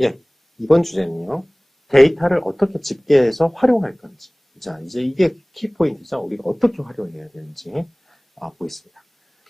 예, 이번 주제는요. 데이터를 어떻게 집계해서 활용할 건지. 자, 이제 이게 키포인트죠. 우리가 어떻게 활용해야 되는지 아, 보겠습니다.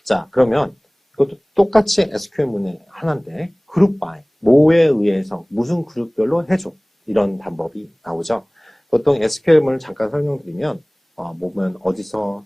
자, 그러면 이것도 똑같이 SQL문의 하나인데 그룹 바이, 뭐에 의해서 무슨 그룹별로 해줘. 이런 방법이 나오죠. 보통 SQL문을 잠깐 설명드리면 어, 보면 어디서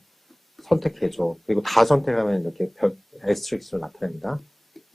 선택해줘. 그리고 다 선택하면 이렇게 별, 에스트릭스로 나타냅니다.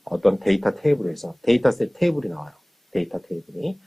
어떤 데이터 테이블에서 데이터셋 테이블이 나와요. 데이터 테이블이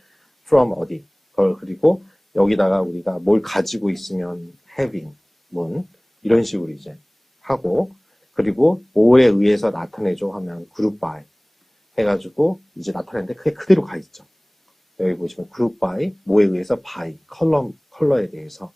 from 어디 그걸 그리고 여기다가 우리가 뭘 가지고 있으면 having 문 이런 식으로 이제 하고 그리고 뭐에 의해서 나타내줘 하면 group by 해가지고 이제 나타내는데 그게 그대로 가 있죠. 여기 보시면 group by 뭐에 의해서 by 컬러 컬러에 대해서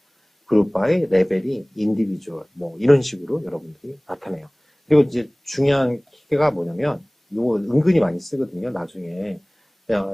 group by 레벨이 individual 뭐 이런 식으로 여러분들이 나타내요. 그리고 이제 중요한 키가 뭐냐면 이거 은근히 많이 쓰거든요. 나중에 어,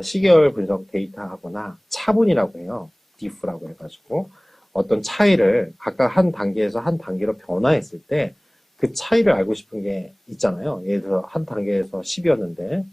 시계열 분석 데이터 하거나 차분이라고 해요. diff라고 해가지고 어떤 차이를 각각 한 단계에서 한 단계로 변화했을 때 그 차이를 알고 싶은 게 있잖아요. 예를 들어 한 단계에서 10이었는데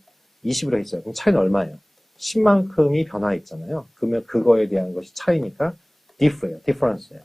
20으로 했어요. 그럼 차이는 얼마예요? 10만큼이 변화했잖아요. 그러면 그거에 대한 것이 차이니까 diff예요. difference예요.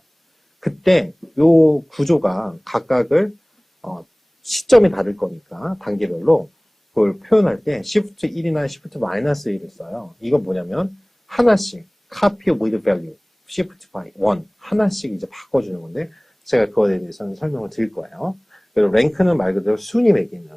그때 요 구조가 각각을 어, 시점이 다를 거니까 단계별로 그걸 표현할 때 shift 1이나 shift 마이너스 1을 써요. 이건 뭐냐면 하나씩 copy with value shift by 1 하나씩 이제 바꿔주는 건데 제가 그거에 대해서는 설명을 드릴 거예요. 그리고 랭크는 말 그대로 순위 매기는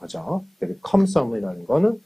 거죠. 그리고 comsum이라는 거는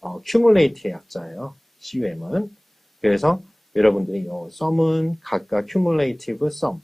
어, cumulate의 약자예요. CUM은. 그래서 여러분들이 이 sum은 각각 cumulative sum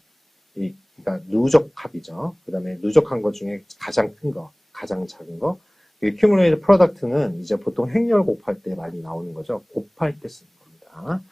이, 그러니까 누적 합이죠. 그 다음에 누적한 것 중에 가장 큰 거, 가장 작은 거. 이 cumulative product는 이제 보통 행렬 곱할 때 많이 나오는 거죠. 곱할 때 쓰는 겁니다.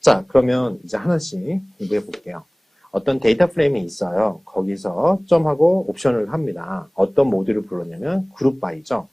자, 그러면 이제 하나씩 공부해 볼게요. 어떤 데이터 프레임이 있어요. 거기서 점하고 옵션을 합니다. 어떤 모듈을 불렀냐면 그룹 바이죠.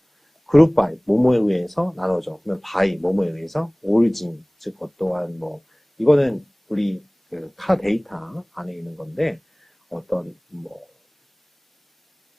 그룹 바이, 뭐뭐에 의해서 나눠져. 그러면 바이, 뭐뭐에 의해서 오리진, 즉 어떠한 뭐 이거는 우리 그 카 데이터 안에 있는 건데 어떤 뭐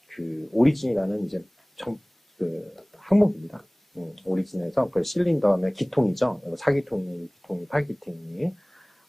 그 오리진이라는 이제 정, 그 항목입니다. 음, 오리진에서 그 실린 다음에 기통이죠. 사기통이, 기통이, 팔기통이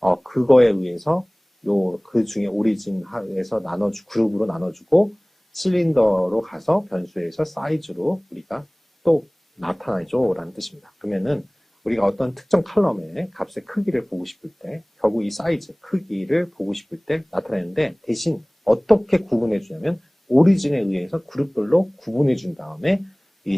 어 그거에 의해서 요 그 중에 오리진에서 나눠주 그룹으로 나눠주고 실린더로 가서 변수에서 사이즈로 우리가 또 나타나죠 라는 뜻입니다. 그러면은 우리가 어떤 특정 칼럼의 값의 크기를 보고 싶을 때 결국 이 사이즈 크기를 보고 싶을 때 나타내는데 대신 어떻게 구분해 주냐면 오리진에 의해서 그룹별로 구분해 준 다음에 이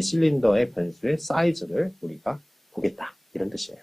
실린더의 변수의 사이즈를 우리가 보겠다 이런 뜻이에요.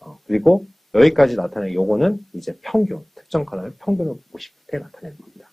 어, 그리고 여기까지 나타내는 요거는 이제 평균 특정 칼럼의 평균을 보고 싶을 때 나타내는 겁니다.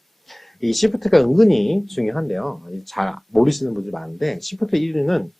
이 시프트가 은근히 중요한데요. 잘 모르시는 분들이 많은데 시프트 1은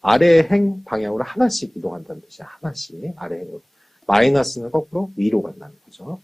아래 행 방향으로 하나씩 이동한다는 뜻이야. 하나씩 아래로. 마이너스는 거꾸로 위로 간다는 거죠.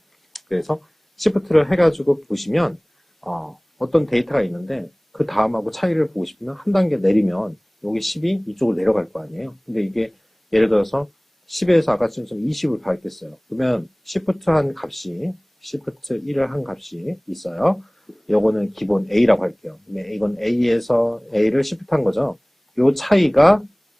그래서 시프트를 해가지고 보시면 어, 어떤 데이터가 있는데 그 다음하고 차이를 보고 싶으면 한 단계 내리면 여기 10이 이쪽으로 내려갈 거 아니에요. 근데 이게 예를 들어서 10에서 아까 좀 20을 가했겠어요. 그러면 시프트 한 값이 시프트 1을 한 값이 있어요. 요거는 기본 A라고 할게요. 이건 A에서 A를 시프트 한 거죠. 요 차이가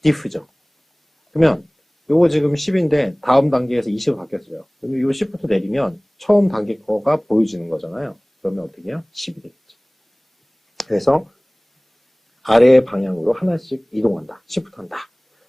diff죠. 그러면 요거 지금 10인데 다음 단계에서 20을 바뀌었어요. 그러면 요 시프트 내리면 처음 단계 거가 보여지는 거잖아요. 그러면 어떻게 해요? 10이 되겠죠. 그래서 아래 방향으로 하나씩 이동한다. 시프트 한다.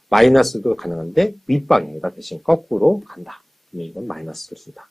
마이너스도 가능한데 윗방향이다. 대신 거꾸로 간다. 이건 마이너스를 쓴다.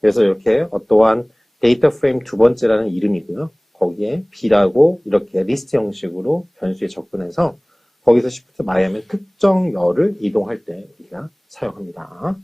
그래서 이렇게 어떠한 데이터 프레임 두 번째라는 이름이고요. 거기에 B라고 이렇게 리스트 형식으로 변수에 접근해서 거기서 시프트 마이 하면 특정 열을 이동할 때 우리가 사용합니다.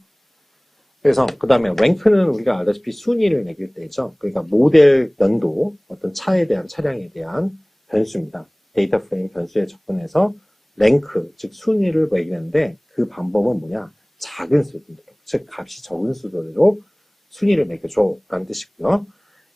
그래서 그 다음에 랭크는 우리가 알다시피 순위를 매길 때죠. 그러니까 모델 연도, 어떤 차에 대한 차량에 대한 변수입니다. 데이터 프레임 변수에 접근해서 랭크, 즉 순위를 매기는데 그 방법은 뭐냐? 작은 수들로, 즉 값이 적은 수들로 순위를 매겨줘 라는 뜻이고요.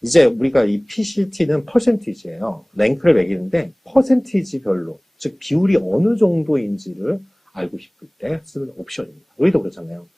이제 우리가 이 PCT는 퍼센티지예요. 랭크를 매기는데 퍼센티지별로 즉 비율이 어느 정도인지를 알고 싶을 때 쓰는 옵션입니다. 우리도 그렇잖아요.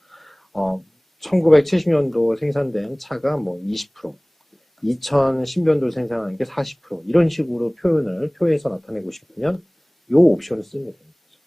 어, 1970년도 생산된 차가 뭐 20%, 2010년도 생산한 게 40% 이런 식으로 표현을 표에서 나타내고 싶으면 이 옵션을 쓰면 되는 거죠.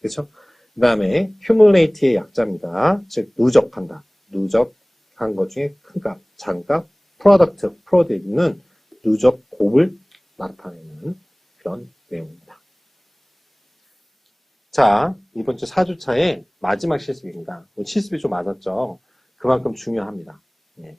그렇죠? 그 다음에 accumulate의 약자입니다. 즉 누적한다. 누적한 것 중에 큰 값, 장값, product, product는 누적 곱을 나타내는 그런 내용입니다. 자, 이번 주 4주차의 마지막 실습입니다. 뭐 실습이 좀 많았죠. 그만큼 중요합니다. 예.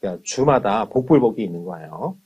그러니까 주마다 복불복이 있는 거예요.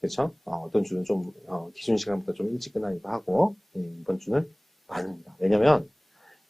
그렇죠? 어, 떤 주는 좀 어, 기준 시간보다 좀 일찍 끝나기도 하고 예, 이번 주는 많습니다. 왜냐면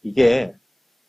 이게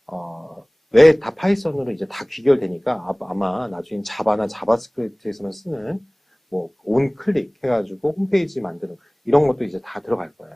어, 왜 다 파이썬으로 이제 다 귀결되니까 아- 아마 나중에 자바나 자바스크립트에서만 쓰는 뭐 온 클릭 해가지고 홈페이지 만드는 이런 것도 이제 다 들어갈 거예요.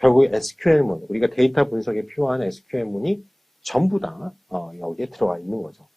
결국 SQL문 우리가 데이터 분석에 필요한 SQL문이 전부 다 어, 여기에 들어가 있는 거죠.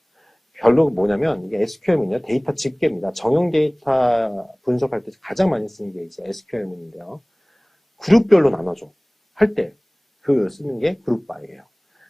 별로 뭐냐면 이게 SQL문이요 데이터 집계입니다. 정형 데이터 분석할 때 가장 많이 쓰는 게 이제 SQL문인데요. 그룹별로 나눠줘 할 때 그 쓰는 게 그룹 바이예요.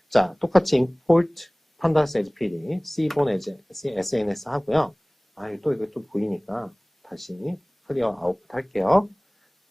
자 똑같이 import pandas as pd, cbon as sns 하고요. 아, 또 이거 또 보이니까 다시 클리어 아웃풋 할게요.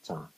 자,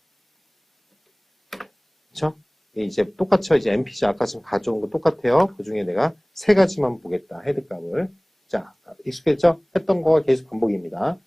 그쵸? 이제 똑같죠? 이제 MPC 아까 지금 가져온 거 똑같아요. 그 중에 내가 세 가지만 보겠다. 헤드 값을. 자, 익숙했죠? 했던 거가 계속 반복입니다.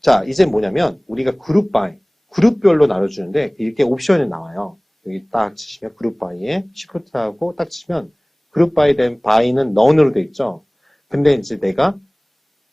자, 이제 뭐냐면 우리가 그룹 바이, 그룹별로 나눠주는데 이렇게 옵션이 나와요. 여기 딱 치시면 그룹 바이에 시프트하고 딱 치면 그룹 바이 된 바이는 넌으로 돼 있죠. 근데 이제 내가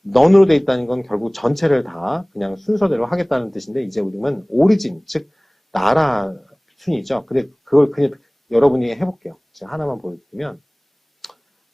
넌으로 돼 있다는 건 결국 전체를 다 그냥 순서대로 하겠다는 뜻인데 이제 우리는 오리진, 즉 나라 순이죠. 근데 그걸 그냥 여러분이 해볼게요. 제가 하나만 보여드리면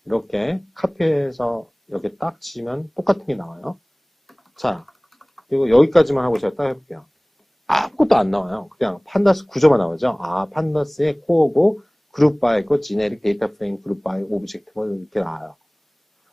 이렇게 카피해서 여기 딱 치면 똑같은 게 나와요. 자, 그리고 여기까지만 하고 제가 딱 해볼게요. 아무것도 안 나와요. 그냥 판다스 구조만 나오죠. 아, 판다스의 코어고 그룹 바이 있고 지네릭 데이터 프레임 그룹 바이 오브젝트 뭐 이렇게 나와요.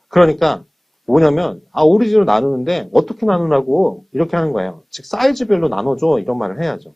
그러니까 뭐냐면 아 오리진으로 나누는데 어떻게 나누라고 이렇게 하는 거예요. 즉 사이즈별로 나눠줘 이런 말을 해야죠.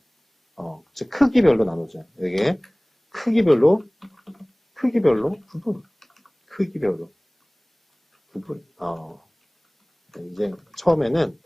어, 즉 크기별로 나눠줘요. 여기에 크기별로 크기별로 구분 크기별로 구분 어, 이제 처음에는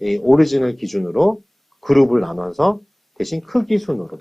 이 오리진을 기준으로 그룹을 나눠서 대신 크기 순으로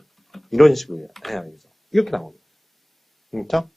이런 식으로 해야죠. 이렇게 나옵니다. 그렇죠?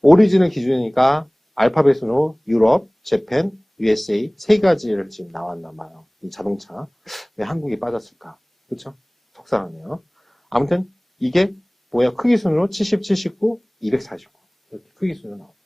오리진을 기준이니까 알파벳 순으로 유럽, 재팬, USA 세 가지를 지금 나왔나 봐요. 이 자동차 왜 한국이 빠졌을까? 그렇죠? 속상하네요. 아무튼 이게 뭐야? 크기 순으로 70, 79, 249 이렇게 크기 순으로 나옵니다.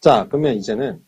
자, 그러면 이제는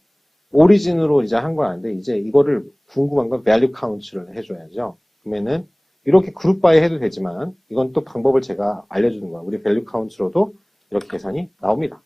오리진으로 이제 한건 아닌데 이제 이거를 궁금한 건 value count를 해줘야죠. 그러면은 이렇게 그룹 바이 해도 되지만 이건 또 방법을 제가 알려주는 거야. 우리 value count로도 이렇게 계산이 나옵니다.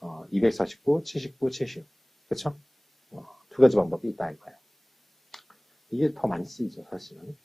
어, 249, 79, 70. 그쵸? 어, 두 가지 방법이 있다 이거예요. 이게 더 많이 쓰이죠, 사실은.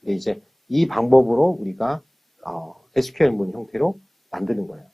근데 이제 이 방법으로 우리가 어, SQL문 형태로 만드는 거예요.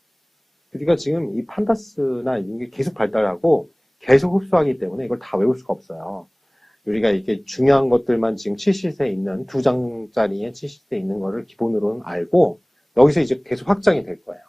우리가 지금 이 판다스나 이런 게 계속 발달하고 계속 흡수하기 때문에 이걸 다 외울 수가 없어요. 우리가 이렇게 중요한 것들만 지금 7시에 있는 두 장짜리에 7시에 있는 거를 기본으로는 알고 여기서 이제 계속 확장이 될 거예요.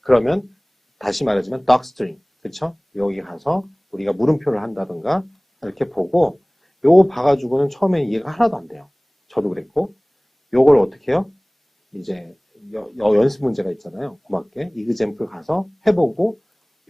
그러면 다시 말하자면 docstring 그쵸? 여기 가서 우리가 물음표를 한다든가 이렇게 보고 요거 봐가지고는 처음에 이해가 하나도 안 돼요. 저도 그랬고 요걸 어떻게 해요? 이제 여- 여- 연습 문제가 있잖아요. 고맙게 이그잼플 가서 해보고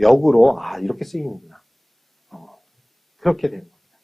역으로 아 이렇게 쓰이는구나. 어, 그렇게 되는 겁니다.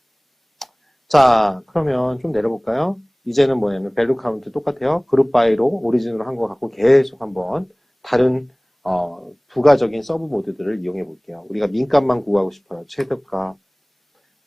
자 그러면 좀 내려볼까요? 이제는 뭐냐면 밸류 카운트 똑같아요. 그룹 바이로 오리진으로 한 거 갖고 계속 한번 다른 어, 부가적인 서브 모드들을 이용해 볼게요. 우리가 민값만 구하고 싶어요. 최소값.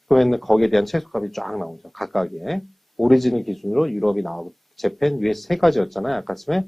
그러면 거기에 대한 최소값이 쫙 나오죠. 각각의. 오리진을 기준으로 유럽이 나오고, 재팬, US 세 가지였잖아요. 아까 전에.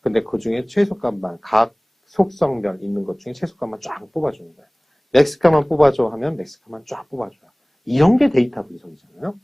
근데 그 중에 최소값만, 각 속성별 있는 것 중에 최소값만 쫙 뽑아주는 거예요. 맥스카만 뽑아줘 하면 맥스카만 쫙 뽑아줘요. 이런 게 데이터 분석이잖아요.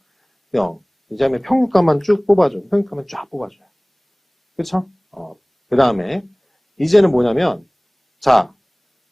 0. 이제 하면 평균값만 쭉 뽑아줘. 평균값만 쫙 뽑아줘요. 그쵸? 어, 그 다음에, 이제는 뭐냐면, 자,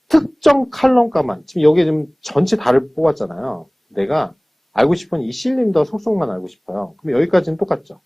특정 칼럼값만, 지금 여기 지금 전체 다를 뽑았잖아요. 내가 알고 싶은 이 실린더 속성만 알고 싶어요. 그럼 여기까지는 똑같죠.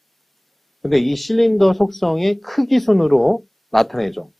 근데 이 실린더 속성의 크기 순으로 나타내죠.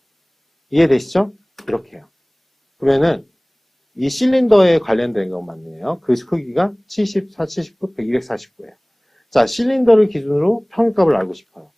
이해되시죠? 이렇게 해요. 그러면은 이 실린더에 관련된 것만이에요. 그 크기가 74, 79, 100, 249예요. 자, 실린더를 기준으로 평균값을 알고 싶어요.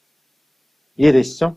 이해되시죠?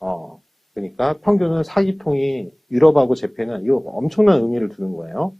어, 그러니까 평균은 사기통이 유럽하고 재팬은 이거 엄청난 의미를 두는 거예요.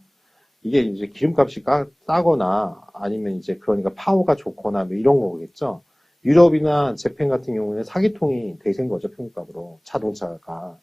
이게 이제 기름값이 까- 싸거나 아니면 이제 그러니까 파워가 좋거나 뭐 이런 거겠죠. 유럽이나 재팬 같은 경우는 사기통이 대세인 거죠, 평균값으로. 자동차가.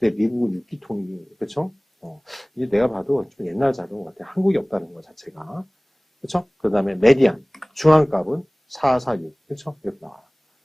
근데 미국은 6기통이, 그쵸? 어, 이게 내가 봐도 좀 옛날 자동 같아. 한국이 없다는 것 자체가. 그쵸? 그 다음에 메디안. 중앙값은 446. 그쵸? 이렇게 나와요.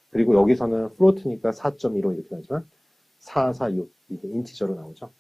그리고 여기서는 플로트니까 4.15 이렇게 나지만 446. 이게 인티저로 나오죠.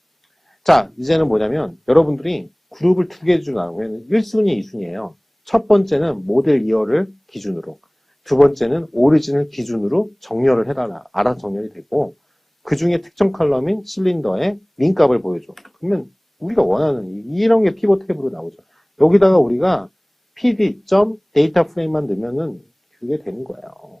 음. 자, 이제는 뭐냐면 여러분들이 그룹을 두 개 주 나누면 1순위, 2순위예요. 첫 번째는 모델 이어를 기준으로, 두 번째는 오리진을 기준으로 정렬을 해달라. 알아 정렬이 되고, 그 중에 특정 컬럼인 실린더의 민값을 보여줘. 그러면 우리가 원하는 이- 이런 게 피벗 탭으로 나오죠. 여기다가 우리가 pd. 데이터 프레임만 넣으면은 그게 되는 거예요.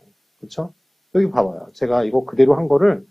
그쵸? 여기 봐봐요. 제가 이거 그대로 한 거를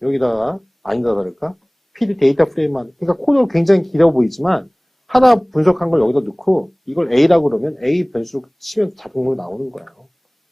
여기다가 아니다 다를까? Pd 데이터 프레임만, 그러니까 코드가 굉장히 길어 보이지만 하나 분석한 걸 여기다 넣고 이걸 A라고 그러면 A 변수로 치면 자동으로 나오는 거예요.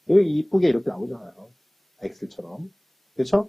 여기 이쁘게 이렇게 나오잖아요. 엑셀처럼. 그쵸?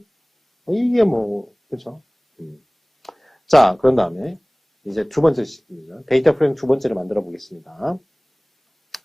이게 뭐, 그쵸? 음. 자, 그런 다음에 이제 두 번째 시입니다. 데이터 프레임 두 번째를 만들어 보겠습니다.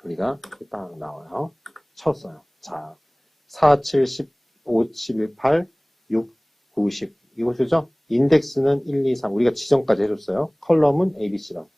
우리가 딱 나와요. 쳤어요. 자, 4, 7, 10, 5, 11, 8, 6, 9, 10. 이곳이죠? 인덱스는 1, 2, 3. 우리가 지정까지 해줬어요. 컬럼은 ABC라고.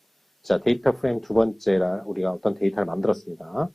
자, 데이터 프레임 두 번째라 우리가 어떤 데이터를 만들었습니다.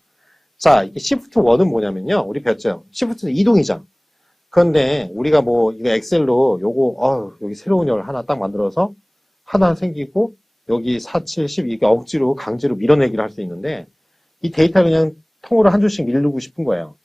자, 이게 시프트 1은 뭐냐면요. 우리 배웠죠? 시프트는 이동이죠. 그런데 우리가 뭐 이거 엑셀로 요거 어, 여기 새로운 열 하나 딱 만들어서 하나 생기고 여기 4, 7, 10 이게 억지로 강제로 밀어내기를 할 수 있는데 이 데이터 그냥 통으로 한 줄씩 밀르고 싶은 거예요.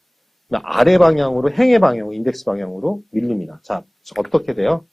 그러니까 아래 방향으로 행의 방향으로 인덱스 방향으로 밀립니다. 자, 어떻게 돼요?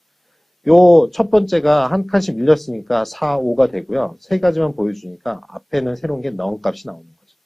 요 첫 번째가 한 칸씩 밀렸으니까 4, 5가 되고요. 세 가지만 보여주니까 앞에는 새로운 게 넣은 값이 나오는 거죠.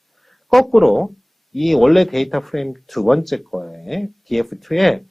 거꾸로 이 원래 데이터 프레임 두 번째 거에 df2에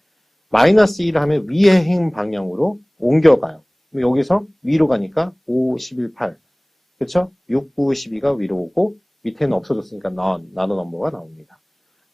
마이너스 1을 하면 위의 행 방향으로 옮겨가요. 여기서 위로 가니까 5, 11, 8. 그쵸? 6, 9, 12가 위로 오고 밑에는 없어졌으니까 none, 나노 넘버가 나옵니다.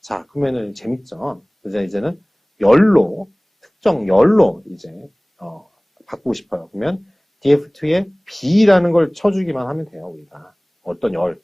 자, 그러면은 재밌죠? 그래서 이제는 열로, 특정 열로 이제, 어, 바꾸고 싶어요. 그러면 df2에 b라는 걸 쳐주기만 하면 돼요, 우리가. 어떤 열.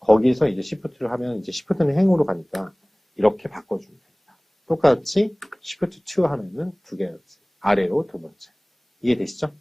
거기서 이제 시프트를 하면 이제 시프트는 행으로 가니까 이렇게 바꿔주면 됩니다. 똑같이 시프트 2 하면은 두 개, 아래로 두 번째. 이해되시죠?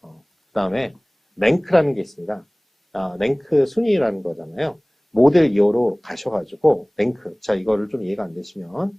어, 그 다음에 랭크라는 게 있습니다. 아, 랭크 순위라는 거잖아요. 모델 2호로 가셔가지고 랭크. 자, 이거를 좀 이해가 안 되시면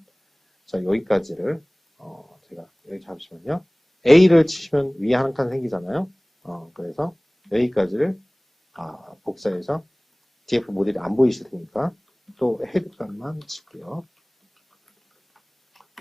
자, 여기까지를 어, 제가 여기 잠시만요. A를 치시면 위에 한 칸 생기잖아요. 어, 그래서 여기까지를 아, 복사해서 DF 모델이 안 보이실 테니까 또 헤드값만 칠게요.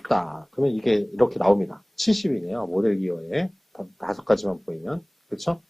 딱 그러면 이게 이렇게 나옵니다. 70이네요. 모델 기어에 다섯 가지만 보이면 그렇죠?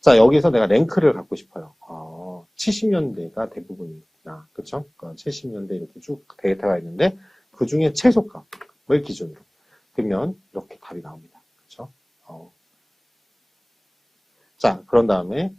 자 여기서 내가 랭크를 갖고 싶어요. 어, 70년대가 대부분이구나. 그렇죠? 70년대 이렇게 쭉 데이터가 있는데 그 중에 최소값을 기준으로 그러면 이렇게 답이 나옵니다. 그렇죠? 어. 자 그런 다음에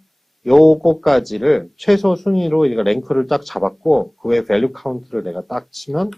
요거까지를 최소 순위로 우리가 랭크를 딱 잡았고 그 외에 밸류 카운트를 내가 딱 치면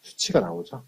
수치가 나오죠.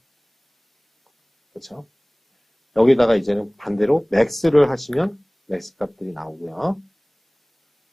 그렇죠? 여기다가 이제는 반대로 맥스를 하시면 맥스 값들이 나오고요.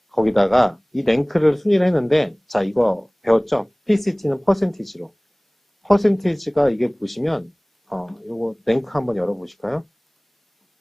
거기다가 이 랭크를 순위를 했는데 자 이거 배웠죠? PCT는 퍼센티지로 퍼센티지가 이게 보시면 어 요거 랭크 한번 열어보실까요?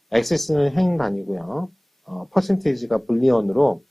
액세스는 행 단위고요. 어, 퍼센테이지가 불리언으로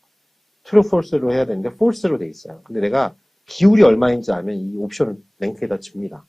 true, false로 해야 되는데 false로 돼 있어요. 근데 내가 비율이 얼마인지 알면 이 옵션을 랭크에다 칩니다.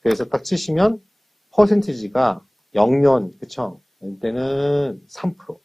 그래서 딱 치시면 퍼센테이지가 0년, 그쵸? 이때는 3%.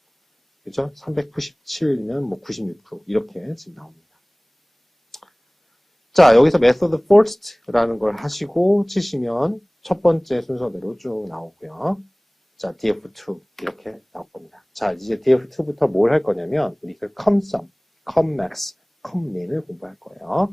그죠? 397면 뭐 96% 이렇게 지금 나옵니다. 자, 여기서 method first라는 걸 하시고 치시면 첫 번째 순서대로 쭉 나오고요. 자, df2 이렇게 나올 겁니다. 자, 이제 df2부터 뭘 할 거냐면 우리가 comsum, commax, commin을 공부할 거예요.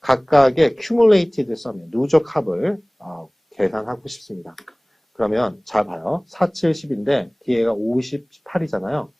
각각의 cumulated sum의 누적 합을 어, 계산하고 싶습니다. 그러면 잘 봐요. 4, 7, 10인데 뒤에가 50, 18이잖아요.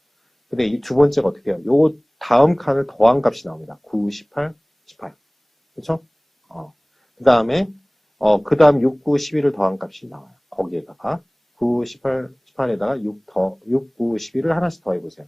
근데 이 두 번째가 어떻게 해요? 요 다음 칸을 더한 값이 나옵니다. 9, 18, 18. 그쵸? 어. 그 다음에, 어, 그 다음 6, 9, 11을 더한 값이 나와요. 거기에다가. 9, 18, 18에다가 6 더, 6, 9, 11을 하나씩 더해보세요.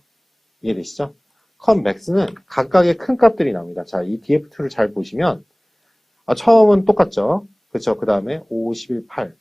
이해되시죠? 컴 맥스는 각각의 큰 값들이 나옵니다. 자, 이 df2를 잘 보시면, 아, 처음은 똑같죠? 그쵸? 그 다음에 5, 11, 8.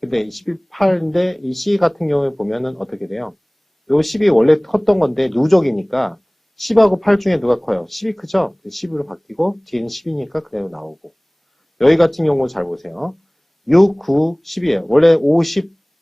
근데 이 11, 8인데 이 C 같은 경우에 보면은 어떻게 돼요? 요 10이 원래 컸던 건데 누적이니까 10하고 8 중에 누가 커요? 10이 크죠? 10으로 바뀌고 뒤에는 10이니까 그대로 나오고 여기 같은 경우 잘 보세요. 6, 9, 10이에요. 원래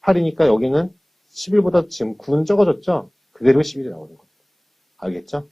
58이니까 여기는 11보다 지금 9는 적어졌죠? 그대로 11이 나오는 겁니다. 알겠죠?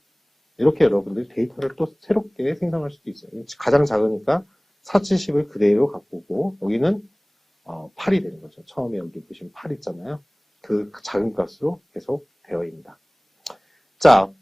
이렇게 여러분들이 데이터를 또 새롭게 생성할 수도 있어요. 가장 작으니까 4, 70을 그대로 갖고 오고 여기는 어, 8이 되는 거죠. 처음에 여기 보시면 8 있잖아요. 그 작은 값으로 계속 되어 있습니다. 자,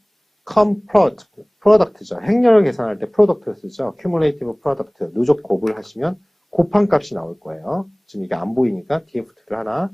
com product, product죠. 행렬을 계산할 때 product를 쓰죠. cumulative product, 누적 곱을 하시면 곱한 값이 나올 거예요. 지금 이게 안 보이니까 df2를 하나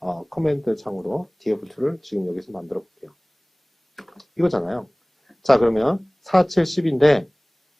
어, 커맨드 창으로 df2를 지금 여기서 만들어 볼게요. 이거잖아요. 자, 그러면 4, 7, 10인데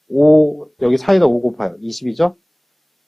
5, 여기 4에다 5 곱하요. 20이죠?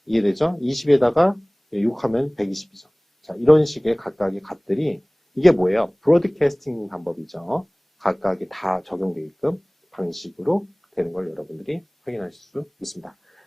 이해되죠? 20에다가 6 하면 120이죠. 자, 이런 식의 각각의 값들이 이게 뭐예요? 브로드캐스팅 방법이죠. 각각이 다 적용되게끔 방식으로 되는 걸 여러분들이 확인하실 수 있습니다.